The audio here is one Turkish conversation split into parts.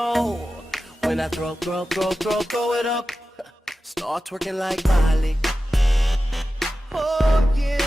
When I throw, throw, throw, throw, throw it up, start twerking like Miley. Oh yeah.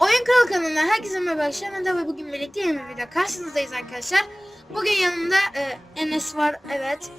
Oyun Kral kanalına herkese merhaba arkadaşlar. Ve bugün birlikte yeni bir video karşınızdayız arkadaşlar. Bugün yanımda e, Enes var, evet.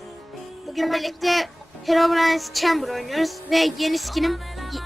Bugün birlikte Herobrine Chamber oynuyoruz ve yeni skinim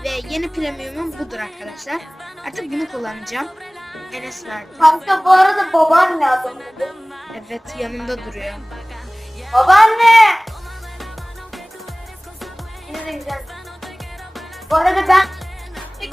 ve yeni premiumum budur arkadaşlar. Artık bunu kullanacağım. Enes verdi. Kanka bu arada babaanne adamı. Evet yanımda duruyor. Babaanne! Yine de güzel. Bu arada ben bir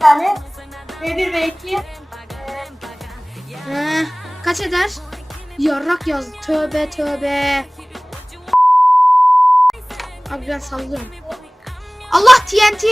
tane V1 ve 2 Ee, kaç eder? Yarrak yazdı. Tövbe tövbe. Abi ben sallıyorum. Allah TNT.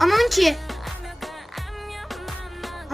Ananın ki.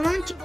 Ananın ki.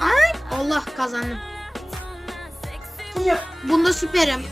Ay Allah kazandım. Bunda süperim.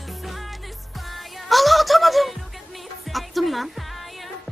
Allah atamadım. Attım lan.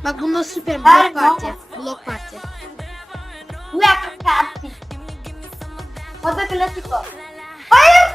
Bak bunda süperim. Blok parti. Blok parti. Black Party. O da klasik o. Hayır!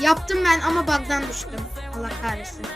Yaptım ben ama bug'dan düştüm. Allah kahretsin.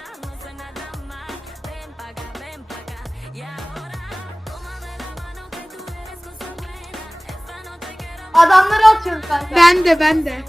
Adamları atıyorum kanka. Ben de ben de.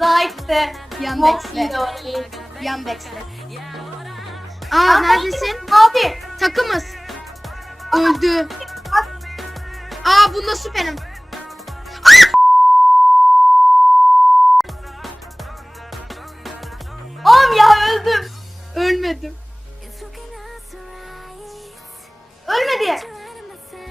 Daha işte. Yandex'le. Yandex'le. Aa neredesin? Abi. Takımız. Öldü. Aa bunda süperim. Oğlum ya öldüm. Ölmedim.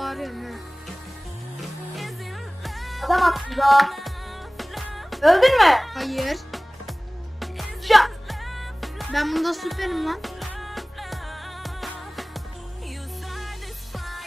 Bağırıyorum ha. Adam daha. Öldün mü? Hayır. Şu an. Ben bunda süperim lan.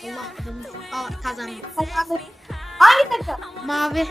Allah adamı. Aa kazandım. Kazandık. Hangi takım? Mavi.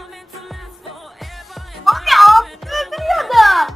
Abi abi öldürüyordu.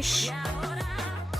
Gelmiş.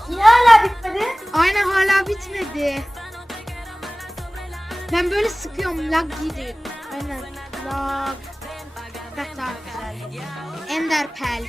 Yine hala bitmedi. Aynen hala bitmedi. Ben böyle sıkıyorum lag gidiyor. Aynen lag. Güzel. Ender Pel.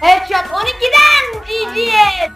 Headshot 12'den GG.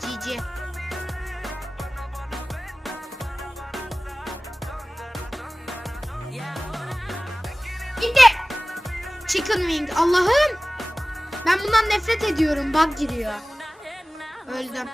GG. Gitti. Chicken Wing. Allah'ım. Ben bundan nefret ediyorum. Bug giriyor. Öldüm.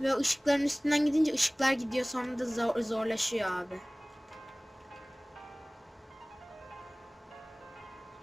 Ve ışıkların üstünden gidince ışıklar gidiyor sonra da zor, zorlaşıyor abi.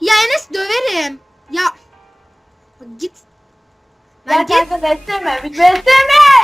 Ya Enes döverim. Ya git. Ben Gel git. kanka besleme. Besleme.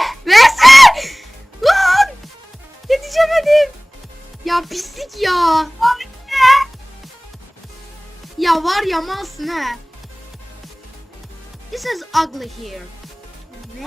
Ya pislik ya. Ya var ya malsın he. This is ugly here. Ne?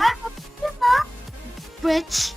Bitch.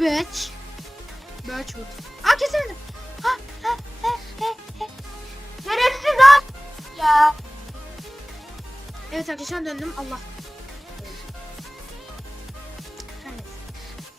Bitch. Birchwood. Aa kesemedim. Ha ha he he he. Ya. Evet arkadaşlar döndüm. Allah.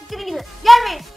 Gidin gidin. Gelmeyin.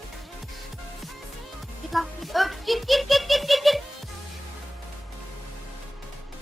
Git lan git. Öp. Git git git git git git.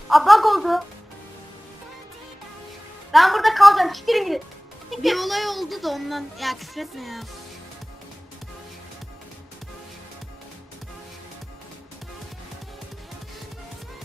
Abak oldu. Ben burada kalacağım. Çıkırın gidin. Bir olay oldu da ondan. Ya küfür etme ya.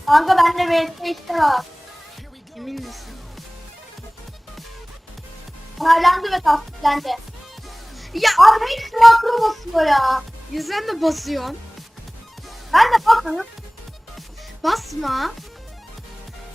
Kanka bende VS işte var. Emin misin? Onaylandı ve tasdiklendi. Ya, Abi hepsi makro basıyor ya. Ya sen de basıyorsun. Ben de bakmıyorum. Basma.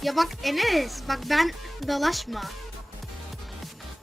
Ya bak Enes bak ben dalaşma.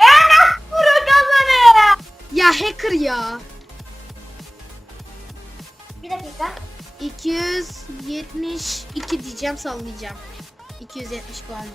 Eee vuru kazanıyor. Ya hacker ya. Bir dakika. 272 diyeceğim sallayacağım. 270 olmadı.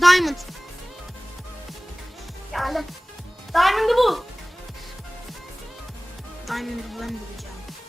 Diamond. Geldim. Diamond'ı bul.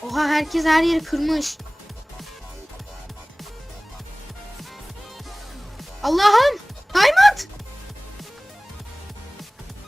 Oha herkes her yeri kırmış. Allah'ım! Diamond!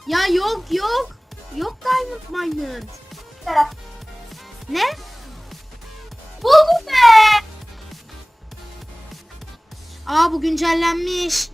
Ya yok yok. Yok Diamond Diamond. Ne? Buldum be. Aa bu güncellenmiş.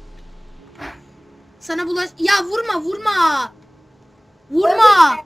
Sana bulaş... Ya vurma vurma. Vurma.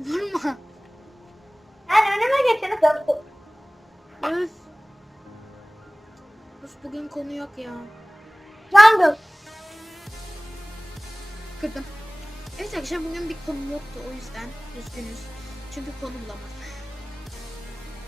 Vurma. Konu yok ya. Jungle. Kırdım. Evet arkadaşlar bugün bir konu yoktu o yüzden üzgünüz. Çünkü konu bulamadım.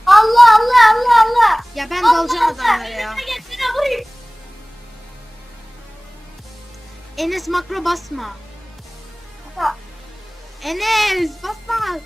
Allah Allah Allah Allah. Ya ben Allah dalacağım Allah. adamlara ya. Vurayım. Enes makro basma. Ha, Enes basma.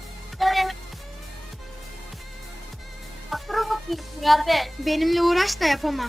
Aklıma bakayım ya be. Benimle uğraş da yapama.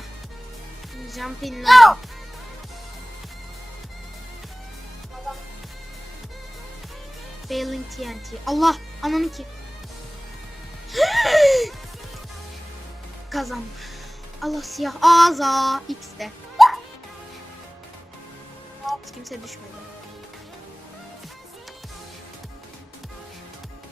Jumping No. Failing TNT. Allah ananı ki. Kazandım. Allah siyah ağza X'de. Hiç kimse düşmedi.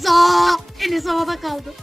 Za Enes havada kaldı.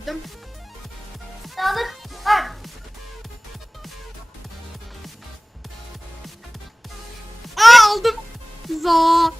Öldürdüm. Sağlık. Bak. Aa aldım. Za.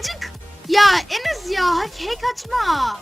Hacık. Ya Enes ya hack, hack açma.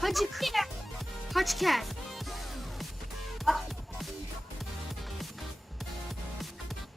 Hacık. Kaç kel.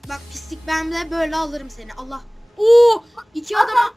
Bak pislik ben de böyle alırım seni. Allah. Oo! iki adama.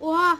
Oha.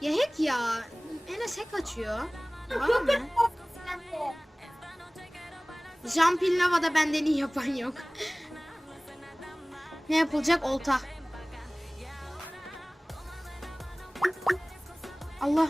Ya hack ya. Enes hack açıyor. Var mı? Jumping Lava'da benden iyi yapan yok. ne yapılacak? Olta. Allah.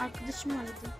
Arkadaşım aradı.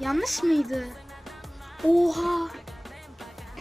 Yanlış mıydı? Oha.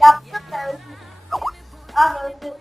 Yaptım da öldüm. Öldüm.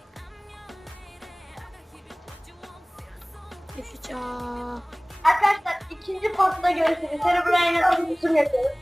F3 aa. Arkadaşlar ikinci partta görüşürüz. Herobrine'e alışım yapıyoruz.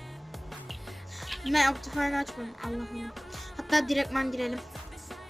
Ben Optifine'ı açmadım. Allah'ım. Hatta direktman girelim.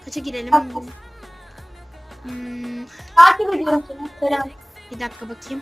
Kaça girelim? Tamam. Hmm, Takip ediyorum seni. Selam. bir dakika bakayım.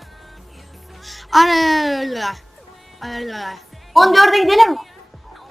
Ara. Ara. 14'e gidelim mi?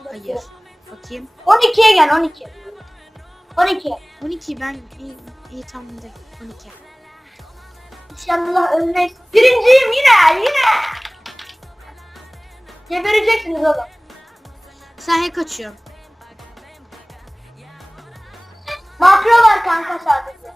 Hayır. Bakayım. 12'ye gel 12. 12. 12 ben iyi, iyi de 12. İnşallah ölmeyiz. Birinciyim yine yine. Gebereceksiniz oğlum. Sen hack açıyorsun. Makro var kanka sadece.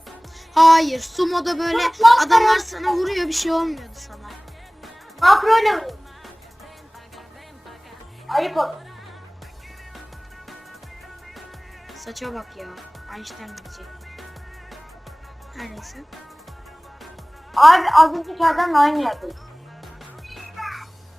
Hayır. Sumo'da böyle Lan, lan, adamlar lan. sana vuruyor bir şey olmuyordu sana. Makro ile vuruyor. Ayıp oldu. Saça bak ya. Einstein gidecek. Her neyse. Abi az önceki adamla aynı yerdayız.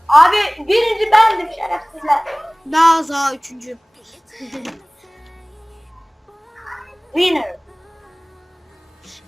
Abi birinci bendim şerefsizler. Daha za üçüncü. Winner.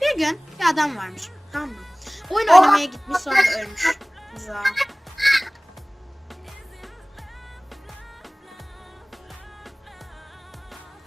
bir gün bir adam varmış. Tamam mı? Oyun Oha. oynamaya gitmiş sonra ölmüş. Za.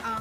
Aa.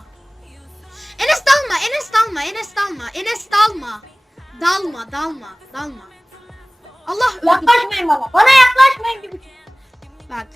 Enes dalma, Enes dalma, Enes dalma, Enes dalma. Dalma, dalma, dalma. Allah öldüm. Yaklaşmayın bana. Bana yaklaşmayın gibi. Bak.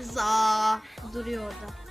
Za duruyor orada.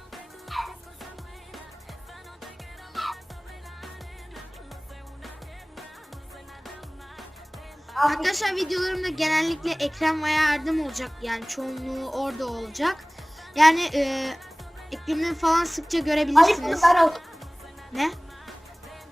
Abi, Arkadaşlar videolarımda genellikle Ekrem veya Erdem olacak. Yani çoğunluğu orada olacak. Yani e, Ekrem'i falan sıkça görebilirsiniz. ben olsun. Ne?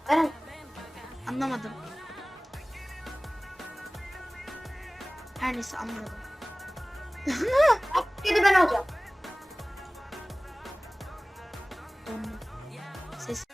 Ben. Anlamadım. Her neyse anladım. Kedi ben. Ses.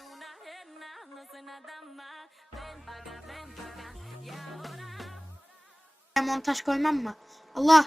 montaj koymam mı? Allah.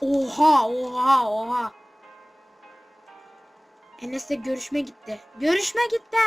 Oha oha oha. Enes'le görüşme gitti. Görüşme gitti.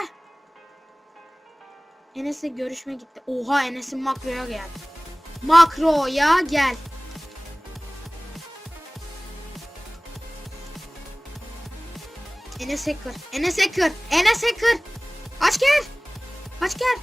Enes'le görüşme gitti. Oha Enes'in makroya gel. Makroya gel. Enes Hacker. Enes Hacker. Enes Hacker. Aç gel. Aç gel.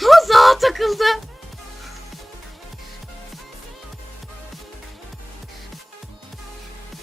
Ha zağa takıldı.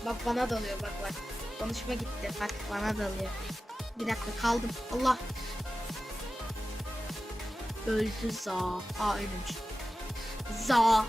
Bak bana dalıyor bak bak. Konuşma gitti. Bak bana dalıyor. Bir dakika kaldım. Allah. Öldü za. Aa ölmemiş. Za.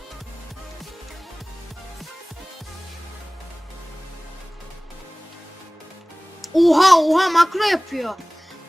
Oha oha makro yapıyor.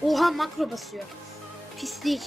Oha makro basıyor. Pislik.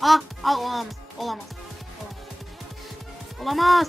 Ah, ah olamaz. Olamaz. Olamaz. Olamaz.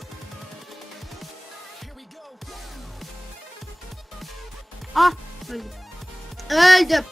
Öldüm. Öldüm.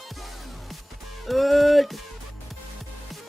Öldüm.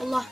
Allah.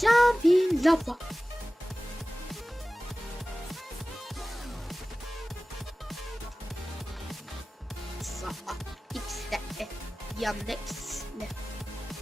Jumping lava. Saat X'de e, Yandex'le.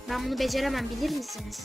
Ben bunu beceremem bilir misiniz?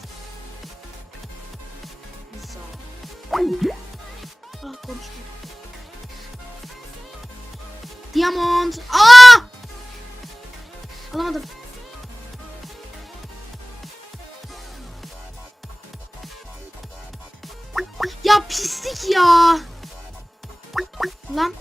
Lan.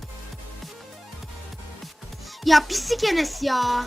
Ya pislik Enes ya.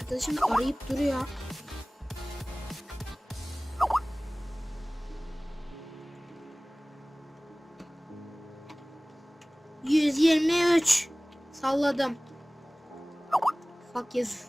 Arkadaşım da arayıp duruyor. Yüz yirmi üç. Salladım. Fuck yes.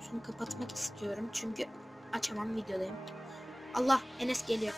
Şunu kapatmak istiyorum çünkü açamam videodayım. Allah Enes geliyor.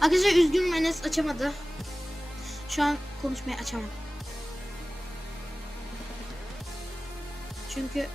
Arkadaşlar üzgünüm Enes açamadı. Şu an konuşmayı açamam. Çünkü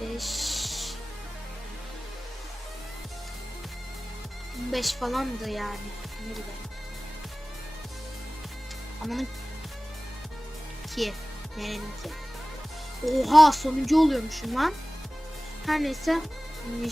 beş beş falandı yani. Ne bileyim. Amanın ki. Nerenin ki? Oha sonuncu oluyormuşum lan. Her neyse.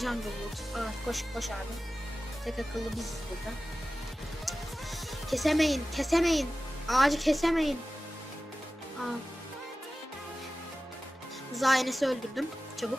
Jungle Wood. Aa, koş koş abi. Tek akıllı biziz burada. Kesemeyin, kesemeyin. Ağacı kesemeyin. Aa. Zaynesi öldürdüm. Çabuk.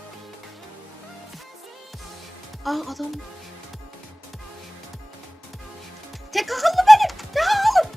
Aa adam. Tek akıllı benim. Tek akıllı.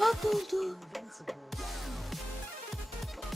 Bak oldu.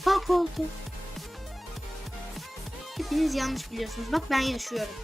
Bak oldu. Hepiniz yanlış biliyorsunuz. Bak ben yaşıyorum.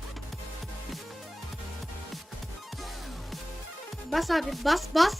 Bas abi bas bas.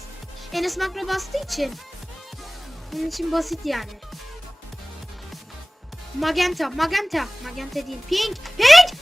Enes makro bastığı için. Bunun için basit yani. Magenta, magenta. Magenta değil. Pink, pink,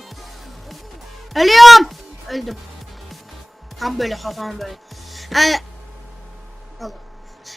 Düşüyor. Ölüyorum. Öldüm. Tam böyle kafam böyle. Ee, Allah.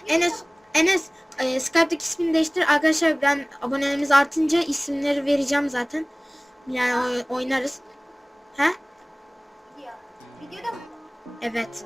Enes Enes e, Skype'daki ismini değiştir. Arkadaşlar ben abonelerimiz artınca isimleri vereceğim zaten. Yani oy- oynarız. He? Video. Videoda mı? Evet.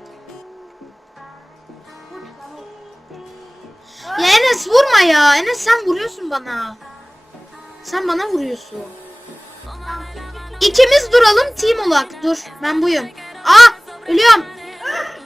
Ya Enes vurma ya. Enes sen vuruyorsun bana. Sen bana vuruyorsun. İkimiz duralım team olarak. Dur ben buyum. Aa ölüyorum.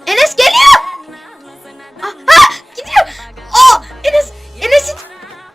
Enes geliyor. Ah, ah, gidiyor. Aa Enes Enes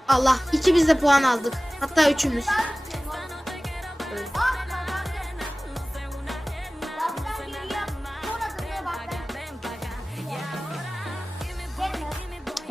Allah ikimiz de puan aldık. Hatta üçümüz. Aa.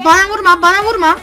Bana vurma bana vurma.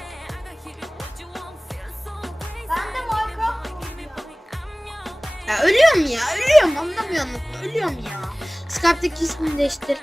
Ya ölüyorum anlamıyor musun? Ölüyorum ya. Skype'daki ismini değiştir.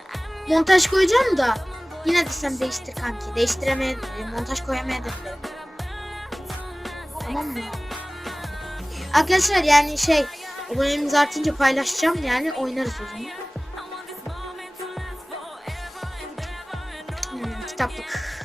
Montaj koyacağım da. Yine de sen değiştir kanki. Değiştiremeye, montaj koyamayabilirim. Tamam mı? Arkadaşlar yani şey abonemiz artınca paylaşacağım yani oynarız o zaman. Hmm, kitaplık.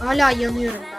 Hala yanıyorum ben.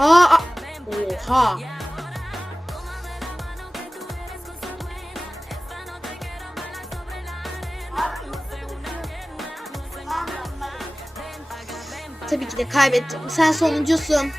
Aa, a- oha. Tabii ki de kaybettim. Sen sonuncusun.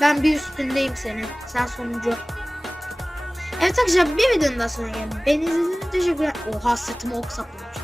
Ben bir üstündeyim senin. Sen sonuncu. Evet arkadaşlar bir videonun daha sonra geldim. Beni izlediğiniz için teşekkür ederim. Oha sırtıma ok saplamış.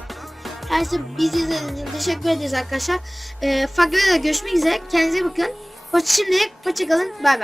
Neyse bizi izlediğiniz için teşekkür ederiz arkadaşlar. Ee, farklı videoda görüşmek üzere. Kendinize bakın. Hoşça şimdilik. Hoşça kalın. Bay bay.